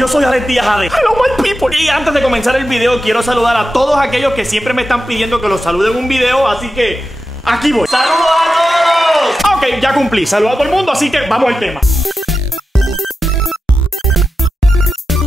yo soy Alex Díaz AD. Hello my people. Y antes de comenzar el video, quiero saludar a todos aquellos que siempre me están pidiendo que los salude en un video, así que aquí voy. ¡Saludos a todos! Ok, ya cumplí. Saludos a todo el mundo, así que vamos al tema.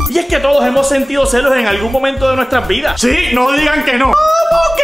Y es que todos hemos sentido celos en algún momento de nuestras vidas. Sí, no digan que no. ¿Cómo que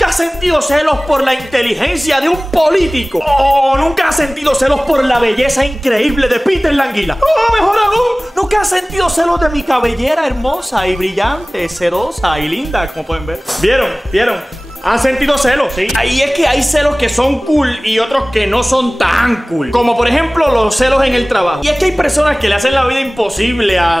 ¿nunca has sentido celos por la inteligencia de un político? ¿O nunca has sentido celos por la belleza increíble de Peter Languila? ¡Oh, mejor aún! ¿Nunca has sentido celos de mi cabellera hermosa y brillante, sedosa y linda, como pueden ver? ¿Vieron? ¿Vieron? ¿Han sentido celos? Sí. Ahí es que hay celos que son cool y otros que no son tan cool. Como por ejemplo los celos en el trabajo. Y es que hay personas que le hacen la vida imposible a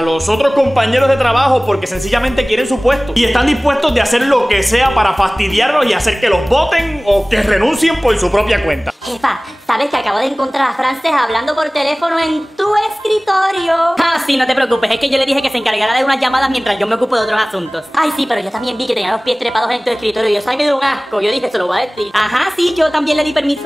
los otros compañeros de trabajo porque sencillamente quieren su puesto. Y están dispuestos de hacer lo que sea para fastidiarlos y hacer que los voten o que renuncien por su propia cuenta. Jefa, ¿sabes que acabo de encontrar a Frances hablando por teléfono en tu escritorio? Ah, sí, no te preocupes, es que yo le dije que se encargara de unas llamadas mientras yo me ocupo de otros asuntos. Ay, sí, pero yo también vi que tenía los pies trepados en tu escritorio y eso a mí me dio un asco. Yo dije, se lo voy a decir. Ajá, sí, yo también le di permiso.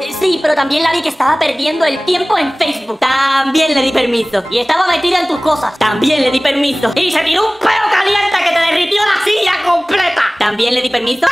Sí, pero también la vi que estaba perdiendo el tiempo en Facebook. También le di permiso. Y estaba metida en tus cosas. También le di permiso. Y se tiró un pelo caliente que te derritió la silla completa. También le di permiso.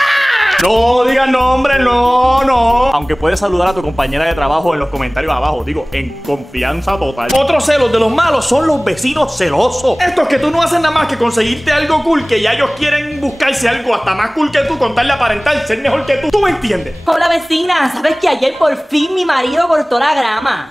No digan nombre, no, no. Aunque puedes saludar a tu compañera de trabajo en los comentarios abajo, digo, en confianza total. Otros celos de los malos son los vecinos celosos. Estos que tú no haces nada más que conseguirte algo cool, que ya ellos quieren buscarse algo hasta más cool que tú, contarle aparentar, ser mejor que tú. ¿Tú me entiendes? Hola vecina, ¿sabes que ayer por fin mi marido cortó la grama?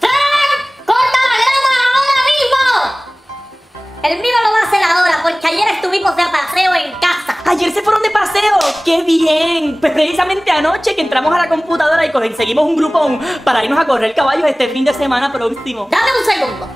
¡Corta la grama ahora mismo! El mío lo va a hacer ahora porque ayer estuvimos de paseo en casa. Ayer se fueron de paseo, qué bien. Pues precisamente anoche que entramos a la computadora y conseguimos un grupón para irnos a correr caballos este fin de semana próximo. Dame un segundo.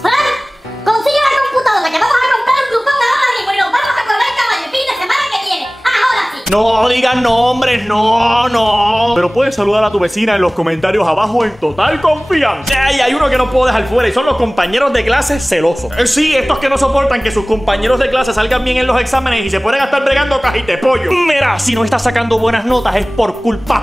Fran, consigue la computadora que vamos a comprar un grupón ahora mismo y nos vamos a correr caballo el fin de semana que viene. Ahora sí. No digan nombres, no, no. Pero puedes saludar a tu vecina en los comentarios abajo en total confianza. Y hay uno que no puedo dejar fuera y son los compañeros de clase celosos. Eh, sí, estos que no soportan que sus compañeros de clase salgan bien en los exámenes y se pueden estar bregando cajite pollo. Mira, si no estás sacando buenas notas es por culpa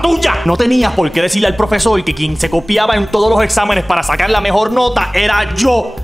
tuya. No tenías por qué decirle al profesor que quien se copiaba en todos los exámenes para sacar la mejor nota era yo.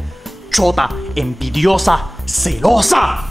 Chota, envidiosa, celosa.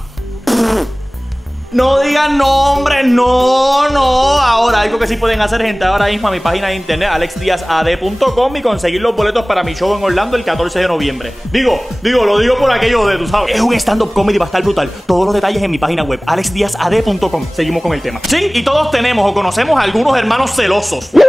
No digan nombres, no, no. Ahora, algo que sí pueden hacer, gente, ahora mismo a mi página de internet, alexdiazad.com y conseguir los boletos para mi show en Orlando el 14 de noviembre. Digo, digo, lo digo por aquello de, tú sabes. Es un stand-up comedy, va a estar brutal. Todos los detalles en mi página web, alexdiazad.com. Seguimos con el tema. Sí, y todos tenemos o conocemos a algunos hermanos celosos. ¡Tiempo!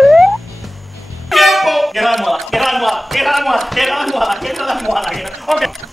Guerra de almohada, guerra de almohada, guerra de almohada, guerra de almohada, guerra de almohada, Ok.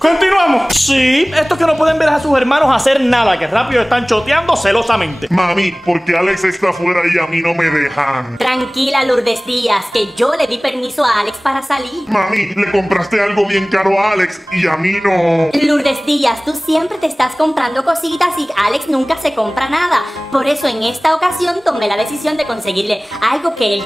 Continuamos. Sí, estos que no pueden ver a sus hermanos hacer nada, que rápido están choteando celosamente. Mami, porque Alex está afuera y a mí no me dejan. Tranquila, Lourdes Díaz, que yo le di permiso a Alex para salir. Mami, le compraste algo bien caro a Alex y a mí no. Lourdes Díaz, tú siempre te estás comprando cositas y Alex nunca se compra nada. Por eso en esta ocasión tomé la decisión de conseguirle algo que él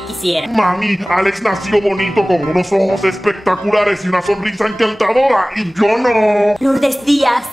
quisiera. Mami, Alex nació bonito con unos ojos espectaculares y una sonrisa encantadora y yo no. Lourdes Díaz,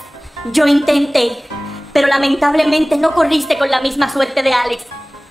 yo intenté, pero lamentablemente no corriste con la misma suerte de Alex.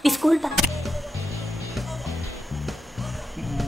Disculpa.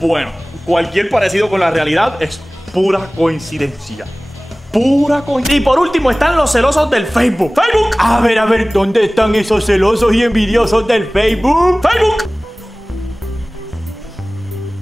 Bueno, cualquier parecido con la realidad es pura coincidencia. Pura coincidencia. Y por último están los celosos del Facebook. Facebook. A ver, a ver, ¿dónde están esos celosos y envidiosos del Facebook? Facebook.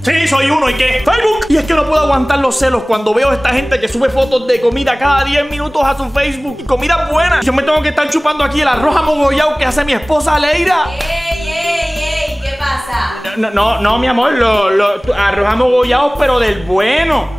Sí, soy uno, ¿y qué? Facebook. Y es que no puedo aguantar los celos cuando veo a esta gente que sube fotos de comida cada 10 minutos a su Facebook. Y comida buena. Yo me tengo que estar chupando aquí el arroz amogollado que hace mi esposa Leira. ¡Ey, ey, ey! ¿Qué pasa? No, no, no, mi amor, lo, lo, arroz amogollado, pero del bueno.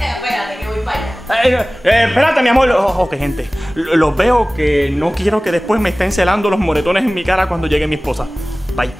Espérate, que voy para allá. Eh, eh, espérate, mi amor. Oh, ok, gente. L- Los veo que no quiero que después me estén celando los moretones en mi cara cuando llegue mi esposa. Bye.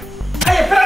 Ay, espérate, espérate,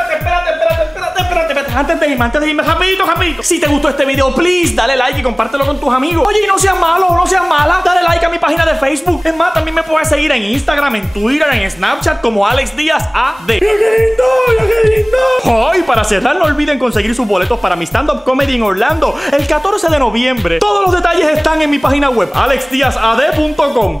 Antes de irme, antes de irme, rapidito, rapidito. Si te gustó este video, please, dale like y compártelo con tus amigos. Oye, y no seas malo, no seas mala. Dale like a mi página de Facebook. Es más, también me puedes seguir en Instagram, en Twitter, en Snapchat como Alex Díaz AD. ¡Mira qué lindo! ¡Mira qué lindo! Ay, para cerrar, no olviden conseguir sus boletos para mi stand-up comedy en Orlando el 14 de noviembre. Todos los detalles están en mi página web, alexdiazad.com.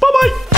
Bye bye.